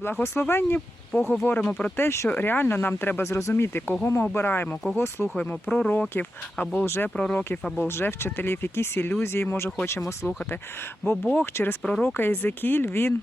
Благословенні поговоримо про те, що реально нам треба зрозуміти, кого ми обираємо, кого слухаємо, пророків або вже пророків, або вже вчителів, якісь ілюзії, може, хочемо слухати. Бо Бог через пророка Єзекіль, він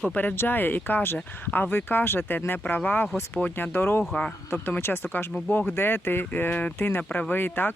попереджає і каже: А ви кажете, не права Господня дорога. Тобто ми часто кажемо, Бог, де ти, Е, ти не правий. Так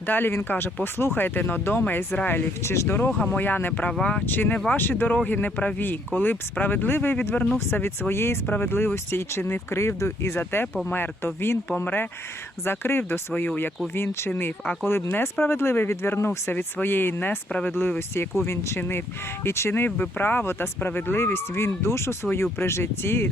далі він каже: Послухайте но доме Ізраїлів, чи ж дорога моя не права, чи не ваші дороги не праві, коли б справедливий відвернувся від своєї справедливості і чинив кривду, і за те помер, то він помре за кривду свою, яку він чинив. А коли б несправедливий відвернувся від своєї несправедливості, яку він чинив, і чинив би право та справедливість, він душу свою при житті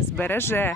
збереже.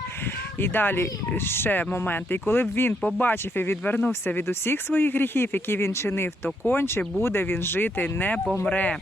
І далі ще момент. І коли б він побачив і відвернувся від усіх своїх гріхів, які він чинив, то конче буде він жити, не помре.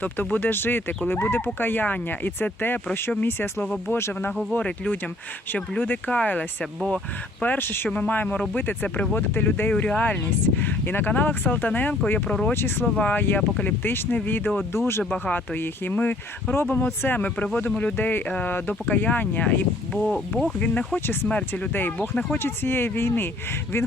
Тобто буде жити, коли буде покаяння, і це те, про що місія Слово Боже вона говорить людям, щоб люди каялися. Бо перше, що ми маємо робити, це приводити людей у реальність. І на каналах Салтаненко є пророчі слова, є апокаліптичне відео, дуже багато їх. І ми робимо це. Ми приводимо людей е, до покаяння. І бо Бог він не хоче смерті людей, Бог не хоче цієї війни. Він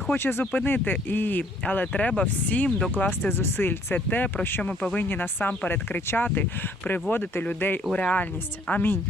хоче зупинити і але треба всім докласти зусиль. Це те, про що ми повинні насамперед кричати, приводити людей у реальність. Амінь.